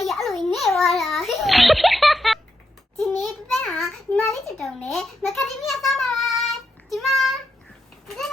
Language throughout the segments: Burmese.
သွားရအဲ့လိုနေသွားတာဒီနေ့ပပဟာညီမလေးတူတုံနဲ့မကတိမီယာစားမှာပါဒီမှာဒီဒါ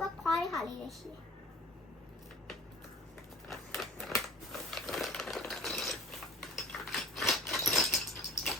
ဘာခွာရဟာလေးရရှိတယ်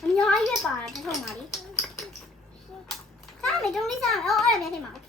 အများကြီးပဲပါတယ်တစ်ထုံပါလေစားမယ်တုံးလေးစားမယ်အော်အဲ့ဒါလည်းထည့်မှာโอเค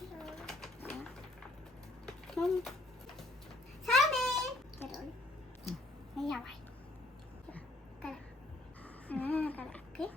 Ha, tamam. Okay.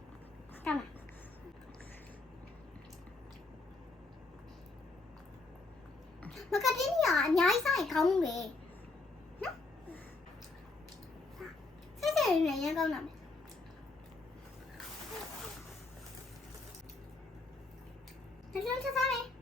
Tamam. Mà cái đấy nhà nhái sai không về Nó Thế thế này nha con nào Thế thế sao này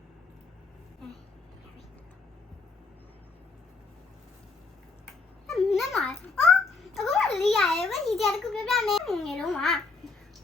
နေငယ်လုံးမှာ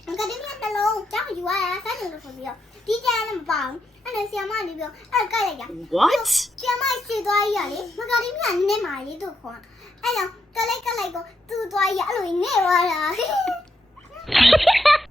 ငါကတည်းကတလုံးကြောက်ယူရတာစားကြလို့ဆိုပြီးတော့ဒီကြလည်းမပါဘူးအဲ့ဒါဆီယမနေပြီးတော့အဲ့ကလိုက်တာ What? ဆီယမရွှေသွားရလေမကတည်းကနဲ့မာလေးတို့ခေါ်အဲ့ကြောင့်ကလိုက်ကလိုက်ကသူ့သွားရအဲ့လိုနေသွားတာ